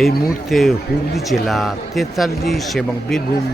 এই মুহূর্তে হুগলি জেলা তেতাল্লিশ এবং বীরভূম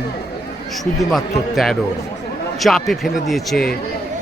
শুধুমাত্র তেরো। চাপে ফেলে দিয়েছে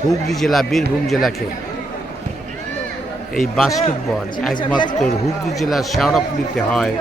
হুগলি জেলা, বীরভূম জেলাকে। এই বাস্কেটবল একমাত্র হুগলি জেলার শেওড়াপুলিতে হয়,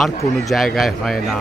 আর কোনো জায়গায় হয় না।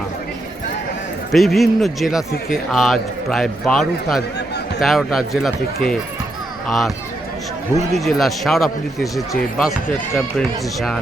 বিভিন্ন জেলা থেকে আজ প্রায় বারোটা, তেরোটা জেলা থেকে আর হুগলি জেলার শেওড়াপুলিতে এসেছে বাস্কেট কম্পিটিশান।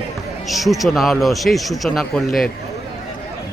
সূচনা হলো, সেই সূচনা করলেন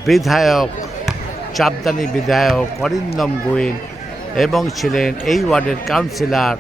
বিধায়ক, চাপদানি বিধায়ক অরিন্দম গোয়েল এবং ছিলেন এই ওয়ার্ডের কাউন্সিলর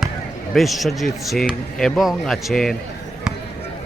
বিশ্বজিৎ সিং এবং আছেন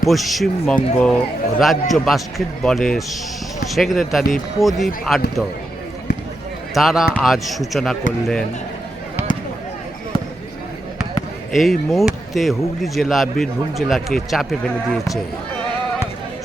পশ্চিমবঙ্গ রাজ্য বাস্কেটবলের সেক্রেটারি প্রদীপ আড্ড। তারা আজ সূচনা করলেন এই মুহূর্তে হুগলি জেলা বীরভূম জেলাকে চাপে ফেলে দিয়েছে।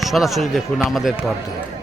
সরাসরি দেখুন আমাদের পর্দায়